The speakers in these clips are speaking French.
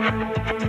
thank you.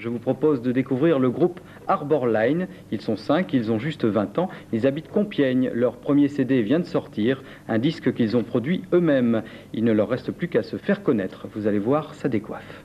Je vous propose de découvrir le groupe Arbor Line. Ils sont cinq, ils ont juste 20 ans. Ils habitent Compiègne. Leur premier CD vient de sortir, un disque qu'ils ont produit eux-mêmes. Il ne leur reste plus qu'à se faire connaître. Vous allez voir, ça décoiffe.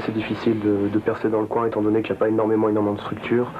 Assez difficile de, percer dans le coin étant donné qu'il n'y a pas énormément, énormément de structure.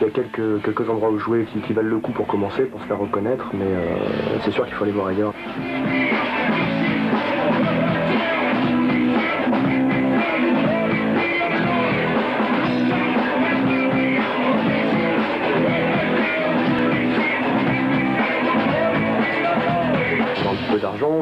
Il y a quelques, quelques endroits où jouer qui, qui valent le coup pour commencer, pour se faire reconnaître, mais euh, c'est sûr qu'il faut aller voir ailleurs.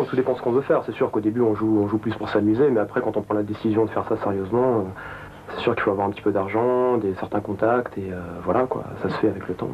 Tout dépend ce qu'on veut faire. C'est sûr qu'au début on joue, on joue plus pour s'amuser, mais après quand on prend la décision de faire ça sérieusement, euh, c'est sûr qu'il faut avoir un petit peu d'argent, des certains contacts et euh, voilà quoi, ça se fait avec le temps.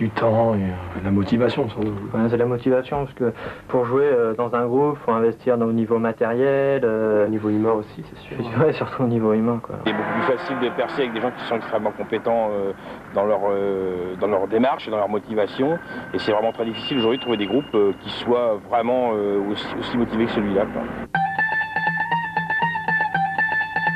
Du temps et euh, la motivation sans doute. Ouais, c'est la motivation parce que pour jouer euh, dans un groupe, faut investir dans, au niveau matériel, euh, Au niveau humain aussi, c'est sûr. puis, ouais, surtout au niveau humain. Quoi. Il est beaucoup plus facile de percer avec des gens qui sont extrêmement compétents euh, dans, leur, euh, dans leur démarche et dans leur motivation. Et c'est vraiment très difficile aujourd'hui de trouver des groupes euh, qui soient vraiment euh, aussi, aussi motivés que celui-là.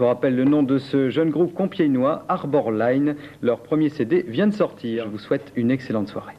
vous rappelle le nom de ce jeune groupe compiègnois, Arbor Line. Leur premier CD vient de sortir. Je vous souhaite une excellente soirée.